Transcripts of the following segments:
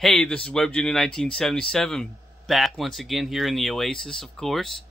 Hey, this is WebGenie1977, back once again here in the Oasis, of course.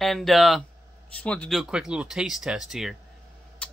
And, uh, just wanted to do a quick little taste test here.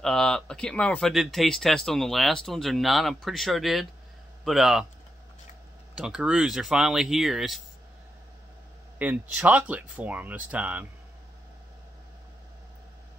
Uh, I can't remember if I did taste test on the last ones or not. I'm pretty sure I did. But, uh, Dunkaroos, they're finally here. It's in chocolate form this time.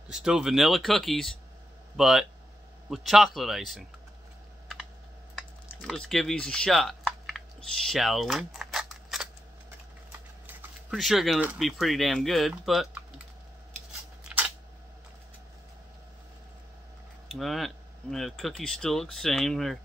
They're still vanilla cookies, but with chocolate icing. Let's give these a shot shall we? Pretty sure gonna be pretty damn good, but Alright, the cookies still look the same. They're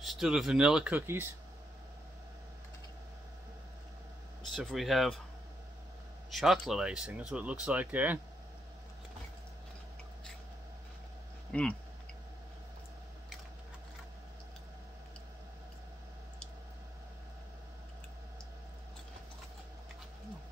still the vanilla cookies. So if we have chocolate icing, that's what it looks like there. Mmm.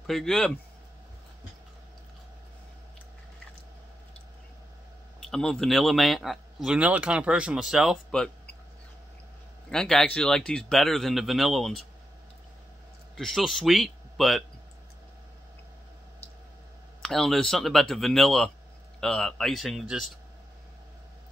Pretty good. I'm a vanilla man, uh, vanilla kind of person myself, but I think I actually like these better than the vanilla ones. They're still sweet, but I don't know, something about the vanilla uh, icing just,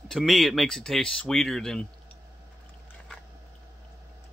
to me, it makes it taste sweeter than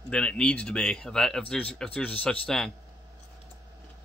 than it needs to be. If, I, if there's if there's a such thing.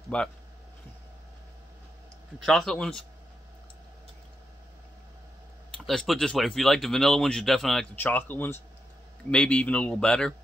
But the chocolate ones, let's put this way: if you like the vanilla ones, you definitely like the chocolate ones. Maybe even a little better.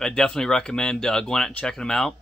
I definitely recommend uh, going out and checking them out.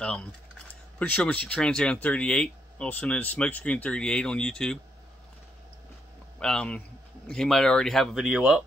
Um, pretty sure Mr. Transaaron 38, also known as Smokescreen 38 on YouTube. Um, he might already have a video up.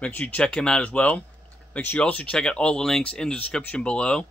Make sure you check him out as well. Make sure you also check out all the links in the description below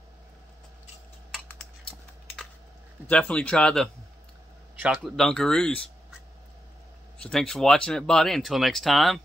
definitely try the chocolate Dunkaroos. So thanks for watching it, buddy. Until next time,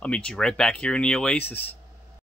I'll meet you right back here in the Oasis.